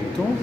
então